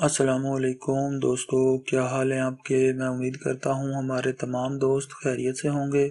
असलकुम दोस्तों, क्या हाल है आपके? मैं उम्मीद करता हूँ हमारे तमाम दोस्त खैरियत से होंगे।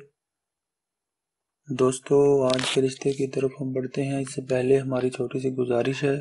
दोस्तों, आज के रिश्ते की तरफ़ हम बढ़ते हैं। इससे पहले हमारी छोटी सी गुजारिश है।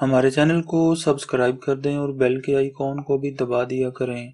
हमारे चैनल को सब्सक्राइब कर दें और बेल के आइकॉन को भी दबा दिया करें,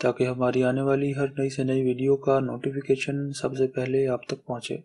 ताकि हमारी आने वाली हर नई से नई वीडियो का नोटिफिकेशन सबसे पहले आप तक पहुँचे।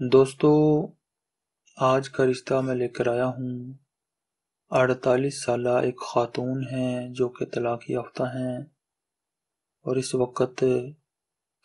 दोस्तों, आज का रिश्ता मैं लेकर आया हूँ। अड़तालीस साल एक ख़ातून हैं जो कि तलाक याफ्ता हैं और इस वक्त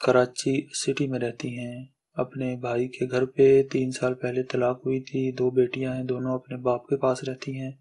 कराची सिटी में रहती हैं। अपने भाई के घर पे तीन साल पहले तलाक हुई थी, दो बेटियाँ हैं, दोनों अपने बाप के पास रहती हैं।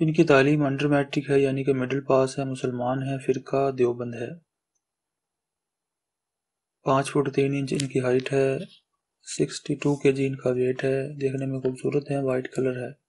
इनकी तालीम अंडर मैट्रिक है, यानी कि मिडिल पास है, मुसलमान है, फ़िरका देवबंद है। पाँच फुट तीन इंच इनकी हाइट है, सिक्सटी टू के जी इनका वेट है, देखने में खूबसूरत है, वाइट कलर है।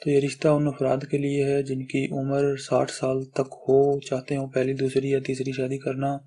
तो ये रिश्ता उन अफराद के लिए है जिनकी उम्र साठ साल तक हो, चाहते हो पहली, दूसरी या तीसरी शादी करना।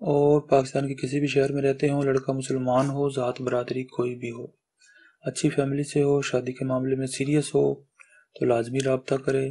और पाकिस्तान के किसी भी शहर में रहते हो, लड़का मुसलमान हो, ज़ात बरदरी कोई भी हो। अच्छी फैमिली से हो, शादी के मामले में सीरियस हो तो लाजमी रबता करे।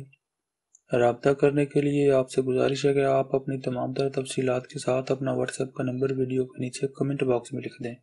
रबता करने के लिए आपसे गुजारिश है कि आप अपनी तमाम तरह तफसीत के साथ अपना व्हाट्सएप का नंबर वीडियो के नीचे कमेंट बॉक्स में लिख दें।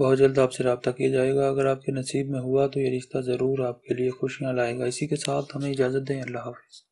बहुत जल्द आपसे रबता किया जाएगा। अगर आपके नसीब में हुआ तो ये रिश्ता ज़रूर आपके लिए खुशियाँ लाएगा। इसी के साथ हमें इजाज़त दें। अल्लाह हाफिज़।